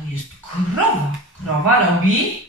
To jest krowa. Krowa robi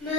Mu.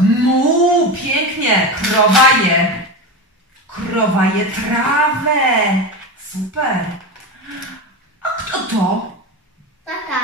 mu. Pięknie. Krowa je. Krowa je trawę. Super. A kto to? Tata.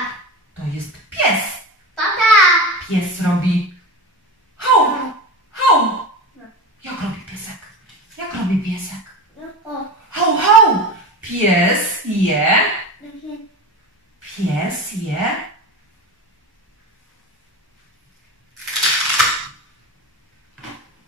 To jest pies. Tata. Pies robi ho, ho. Jak robi piesek? Jak robi piesek? O. Ho, ho. Pies je. Pies je.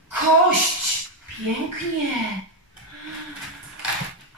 Kość. Pięknie.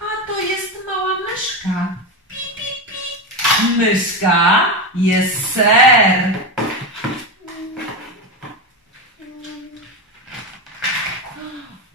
A to jest mała myszka. Pi, pi, pi. Myszka jest ser.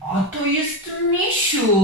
A to jest misiu,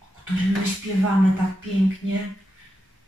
o którym my śpiewamy tak pięknie.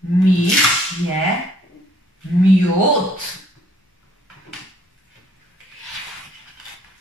Miś je miód.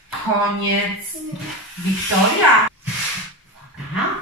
Koniec. Wiktoria. Uwaga.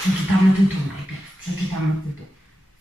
Przeczytamy tytuł najpierw. Przeczytamy tytuł.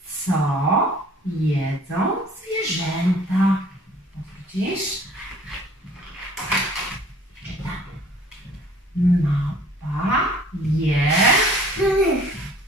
Co jedzą zwierzęta? Widzisz? Małpa je.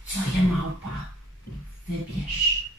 Co je małpa? Wybierz.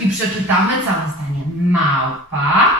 I przeczytamy całe zdanie. Małpa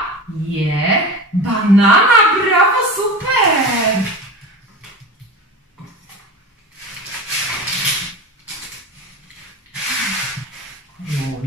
je banana. Brawo, super!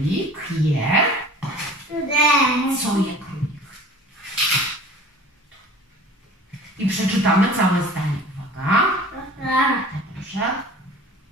Królik je. Co je królik? I przeczytamy całe zdanie. Uwaga. Proszę.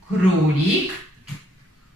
Królik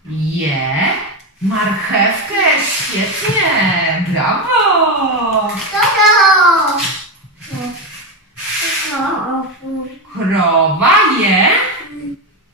je marchewkę. Świetnie. Brawo. Krowa je.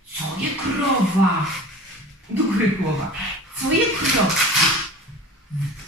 Co je krowa? Do góry głowa. Co je krowa?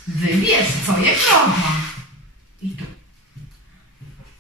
Wybierz, co je krowa. I tu.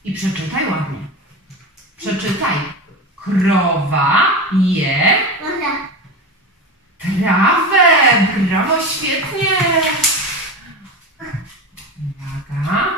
I przeczytaj ładnie. Przeczytaj. Krowa je trawę. Brawo, świetnie. Uwaga.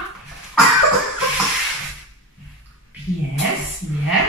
Pies je.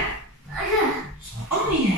Co on je?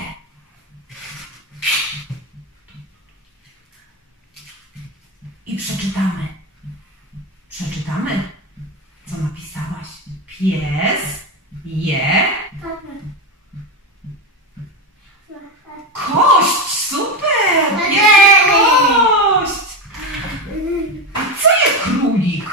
I przeczytamy. Przeczytamy, co napisałaś. Pies je kość. Super! Pies je kość. A co je królik?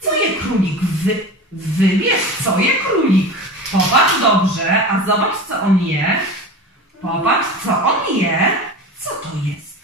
Co je królik? Wy, wybierz, co je królik. Popatrz dobrze, a zobacz, co on je. Popatrz, co on je. Co to jest?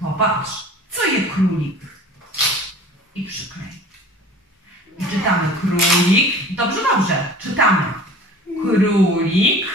Popatrz, co je królik. I przyklej. Królik. Dobrze, dobrze. Czytamy. Królik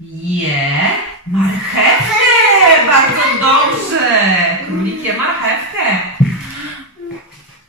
je marchewkę. Bardzo dobrze. Królik je marchewkę.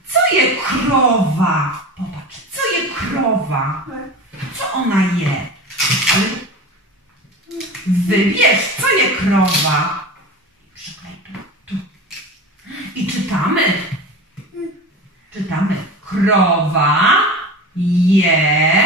Co je krowa? Popatrz, co je krowa? Co ona je? Wybierz, co je krowa? Przyklej tu, tu. I czytamy. Krowa je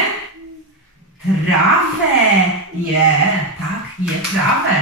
trawę. Je, tak, je trawę.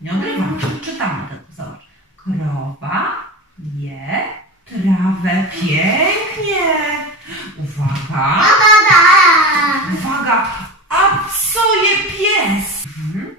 Nie odrywam. Czytamy to. Zobacz. Krowa je trawę. Pięknie. Uwaga. Uwaga. A co je pies? Mhm.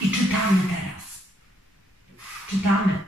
I czytamy teraz. Czytamy.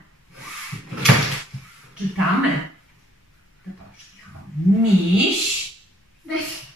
Czytamy.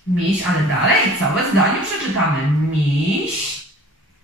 Miś, ale dalej całe zdanie przeczytamy. Miś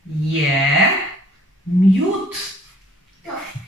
je miód.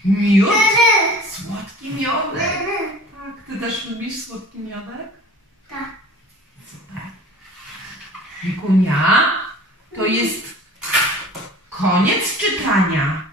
Miód. Słodki miodek. Tak, ty też lubisz słodki miodek? Super. Wikunia, to jest koniec czytania.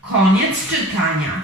Koniec czytania.